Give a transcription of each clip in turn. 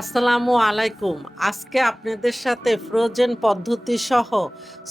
আসসালামু আলাইকুম। আজকে আপনাদের সাথে ফ্রোজেন পদ্ধতি সহ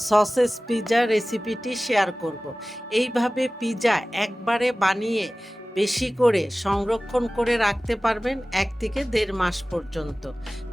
সসেস পিজা রেসিপিটি শেয়ার করব। এইভাবে পিজা একবারে বানিয়ে বেশি করে সংরক্ষণ করে রাখতে পারবেন এক থেকে দেড় মাস পর্যন্ত।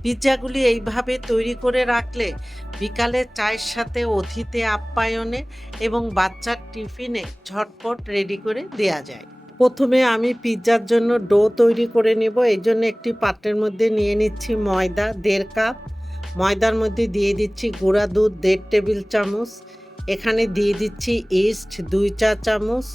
পিৎজাগুলি এইভাবে তৈরি করে রাখলে বিকালে চায়ের সাথে অতিথি আপ্যায়নে এবং বাচ্চার টিফিনে ঝটপট রেডি করে দেয়া যায়। প্রথমে আমি পিৎজার জন্য ডো তৈরি করে নেব। এই জন্য একটি পাত্রের মধ্যে নিয়ে নিচ্ছি ময়দা, দেড় কাপ। ময়দার মধ্যে দিয়ে দিচ্ছি গুঁড়া দুধ, দেড় টেবিল চামচ। এখানে দিয়ে দিচ্ছি ইস্ট দুই চা চামচ।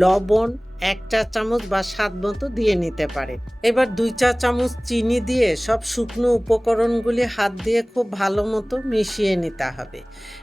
লবণ এক চা চামচ বা স্বাদ মতো দিয়ে নিতে পারেন এবার দুই চা চামচ চিনি দিয়ে সব শুকনো উপকরণগুলি হাত দিয়ে খুব ভালো মতো মিশিয়ে নিতে হবে।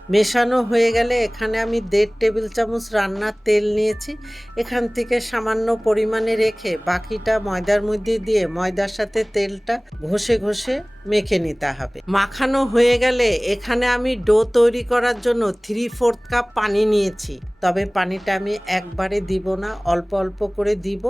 মেশানো হয়ে গেলে এখানে আমি দেড় টেবিল চামচ রান্নার তেল নিয়েছি। এখান থেকে সামান্য পরিমাণে রেখে বাকিটা ময়দার মধ্যে দিয়ে ময়দার সাথে তেলটা ঘষে ঘষে মেখে নিতে হবে। মাখানো হয়ে গেলে এখানে আমি ডো তৈরি করার জন্য থ্রি ফোর্থ কাপ পানি নিয়েছি। তবে পানিটা আমি একবারে দিব না, অল্প অল্প করে দিব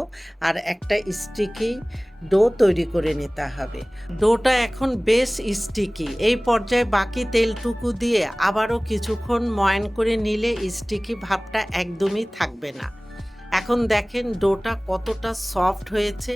আর একটা স্টিকি ডো তৈরি করে নিতে হবে। ডোটা এখন বেশ স্টিকি। এই পর্যায়ে বাকি তেলটুকু দিয়ে আবারও কিছুক্ষণ ময়ান করে নিলে স্টিকি ভাবটা একদমই থাকবে না। এখন দেখেন ডোটা কতটা সফট হয়েছে।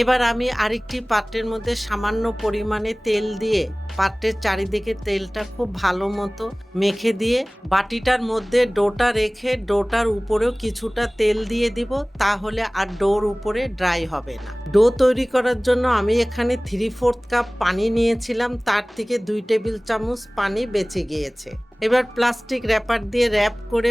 এবার আমি আরেকটি পাত্রের মধ্যে সামান্য পরিমাণে তেল দিয়ে পাত্রের চারিদিকে তেলটা খুব ভালো মতো মেখে দিয়ে বাটিটার মধ্যে ডোটা রেখে ডোটার উপরেও কিছুটা তেল দিয়ে দিব, তাহলে আর ডোর উপরে ড্রাই হবে না। ডো তৈরি করার জন্য আমি এখানে থ্রি ফোর্থ কাপ পানি নিয়েছিলাম, তার থেকে দুই টেবিল চামচ পানি বেঁচে গিয়েছে। এবার প্লাস্টিক র্যাপার দিয়ে র্যাপ করে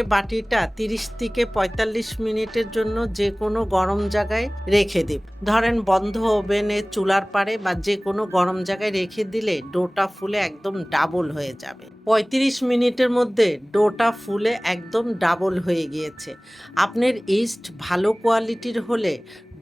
বাটিটা তিরিশ থেকে পঁয়তাল্লিশ মিনিটের জন্য যে কোনো গরম জায়গায় রেখে দিন। ধরেন বন্ধ ওভেনে চুলার পারে বা যে কোনো গরম জায়গায় রেখে দিলে ডোটা ফুলে একদম ডাবল হয়ে যাবে। পঁয়ত্রিশ মিনিটের মধ্যে ডোটা ফুলে একদম ডাবল হয়ে গিয়েছে। আপনার ইস্ট ভালো কোয়ালিটির হলে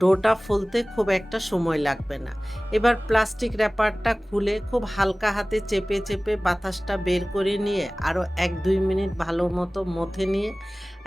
ডোটা ফুলতে খুব একটা সময় লাগবে না। এবার প্লাস্টিক র্যাপারটা খুলে খুব হালকা হাতে চেপে চেপে বাতাসটা বের করে নিয়ে আরও এক দুই মিনিট ভালো মতো মথে নিয়ে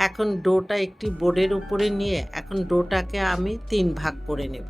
এখন ডোটা একটি বোর্ডের উপরে নিয়ে এখন ডোটাকে আমি তিন ভাগ করে নেব।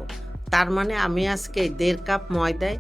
তার মানে আমি আজকে দেড় কাপ ময়দায়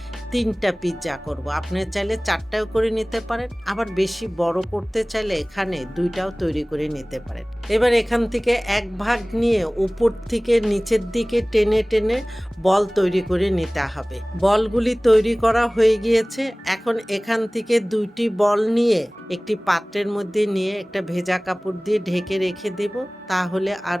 তিনটা পিৎজা করব। আপনি চাইলে চারটাও করে নিতে পারেন, আবার বেশি বড় করতে চাইলে এখানে দুইটাও তৈরি করে নিতে পারেন। এবার এখান থেকে এক ভাগ নিয়ে উপর থেকে নিচের দিকে টেনে টেনে বল তৈরি করে নিতে হবে। বলগুলি তৈরি করা হয়ে গিয়েছে, এখন এখান থেকে দুইটি বল নিয়ে একটি পাত্রের মধ্যে নিয়ে একটা ভেজা কাপড় দিয়ে ঢেকে রেখে দেব, তাহলে আর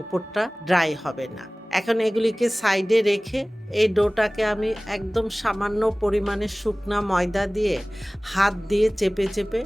উপরটা ড্রাই হবে না। এখন এগুলিকে সাইডে রেখে এই ডোটাকে আমি একদম সামান্য পরিমাণে শুকনা ময়দা দিয়ে হাত দিয়ে চেপে চেপে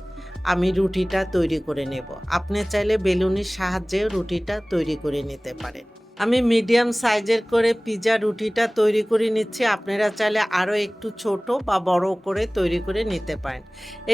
আমি রুটিটা তৈরি করে নেব। আপনি চাইলে বেলুনের সাহায্যে রুটিটা তৈরি করে নিতে পারেন। আমি মিডিয়াম সাইজের করে পিজা রুটিটা তৈরি করে নিচ্ছি। আপনারা চাইলে আরও একটু ছোট বা বড় করে তৈরি করে নিতে পারেন।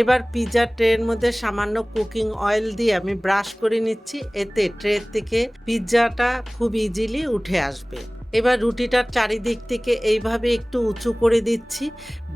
এবার পিজা ট্রের মধ্যে সামান্য কুকিং অয়েল দিয়ে আমি ব্রাশ করে নিচ্ছি। এতে ট্রে থেকে পিৎজাটা খুব ইজিলি উঠে আসবে। এবার রুটিটার চারিদিক থেকে এইভাবে একটু উঁচু করে দিচ্ছি।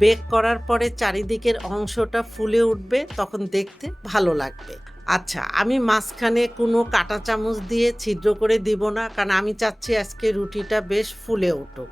বেক করার পরে চারিদিকের অংশটা ফুলে উঠবে, তখন দেখতে ভালো লাগবে। আচ্ছা আমি মাঝখানে কোনো কাঁটা চামচ দিয়ে ছিদ্র করে দিব না, কারণ আমি চাচ্ছি আজকে রুটিটা বেশ ফুলে উঠুক।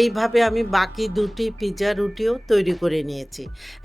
এইভাবে আমি বাকি দুটি পিৎজা রুটিও তৈরি করে নিয়েছি।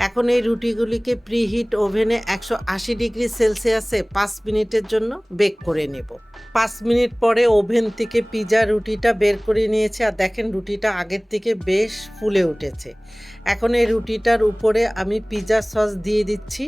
এখন এই রুটিগুলিকে প্রিহিট ওভেনে একশো আশি ডিগ্রি সেলসিয়াসে পাঁচ মিনিটের জন্য বেক করে নেব। পাঁচ মিনিট পরে ওভেন থেকে পিৎজা রুটিটা বের করে নিয়েছে, আর দেখেন রুটিটা আগের থেকে বেশ ফুলে উঠেছে। এখন এই রুটিটার উপরে আমি পিৎজা সস দিয়ে দিচ্ছি।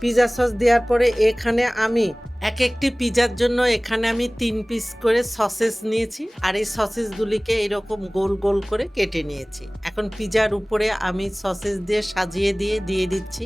পিৎজা সস দেওয়ার পরে এখানে আমি এক একটি পিজার জন্য এখানে আমি তিন পিস করে সসেস নিয়েছি। আর এই সসেসগুলিকে এরকম গোল গোল করে কেটে নিয়েছি। এখন পিজার উপরে আমি সসেস দিয়ে সাজিয়ে দিয়ে দিয়ে দিচ্ছি।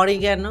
অরিগ্যানো,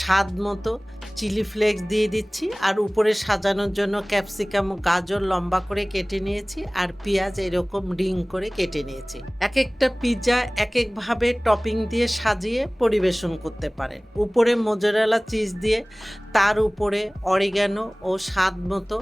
স্বাদ মতো চিলি ফ্লেক্স দিয়ে দিচ্ছি আর উপরে সাজানোর জন্য ক্যাপসিকাম গাজর লম্বা করে কেটে নিয়েছি আর পেঁয়াজ এরকম রিং করে কেটে নিয়েছি। এক একটা পিৎজা এক একভাবে টপিং দিয়ে সাজিয়ে পরিবেশন করতে পারেন। উপরে মোজারেলা চিজ দিয়ে তার উপরে অরিগ্যানো ও স্বাদ মতো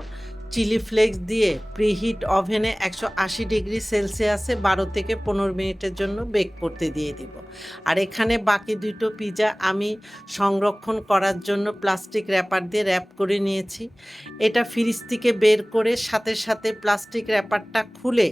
চিলি ফ্লেক্স দিয়ে প্রিহিট ওভেনে একশো আশি ডিগ্রি সেলসিয়াসে বারো থেকে পনেরো মিনিটের জন্য বেক করতে দিয়ে দিব। আর এখানে বাকি দুটো পিজা আমি সংরক্ষণ করার জন্য প্লাস্টিক র্যাপার দিয়ে র্যাপ করে নিয়েছি। এটা ফ্রিজ থেকে বের করে সাথে সাথে প্লাস্টিক র্যাপারটা খুলে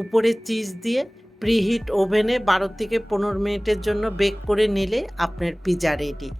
উপরে চিজ দিয়ে প্রিহিট ওভেনে বারো থেকে পনেরো মিনিটের জন্য বেক করে নিলে আপনার পিজা রেডি।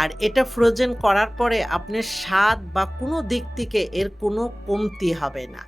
আর এটা ফ্রোজেন করার পরে আপনার স্বাদ বা কোনো দিক থেকে এর কোনো কমতি হবে না।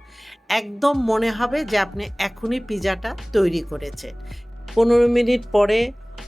একদম মনে হবে যে আপনি এখনই পিজাটা তৈরি করেছেন। পনেরো মিনিট পরে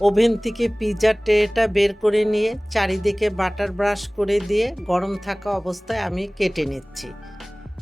ওভেন থেকে পিৎজা ট্রেটা বের করে নিয়ে চারিদিকে বাটার ব্রাশ করে দিয়ে গরম থাকা অবস্থায় আমি কেটে নিচ্ছি।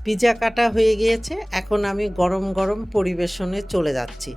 পিজা কাটা হয়ে গিয়েছে, এখন আমি গরম গরম পরিবেশনে চলে যাচ্ছি।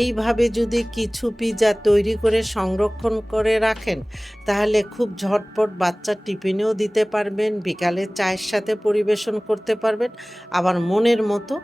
এইভাবে যদি কিছু পিজা তৈরি করে সংরক্ষণ করে রাখেন, তাহলে খুব ঝটপট বাচ্চার টিফিনেও দিতে পারবেন, বিকালে চায়ের সাথে পরিবেশন করতে পারবেন, আবার মনের মতো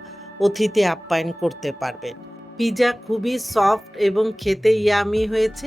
অতিথি আপ্যায়ন করতে পারবেন। পিজা খুবই সফট এবং খেতে ইয়ামি হয়েছে।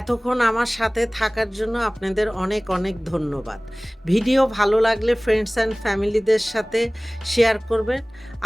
এতক্ষণ আমার সাথে থাকার জন্য আপনাদের অনেক অনেক ধন্যবাদ। ভিডিও ভালো লাগলে ফ্রেন্ডস অ্যান্ড ফ্যামিলিদের সাথে শেয়ার করবেন।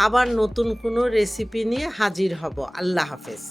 আবার নতুন কোনো রেসিপি নিয়ে হাজির হব। আল্লাহ হাফেজ।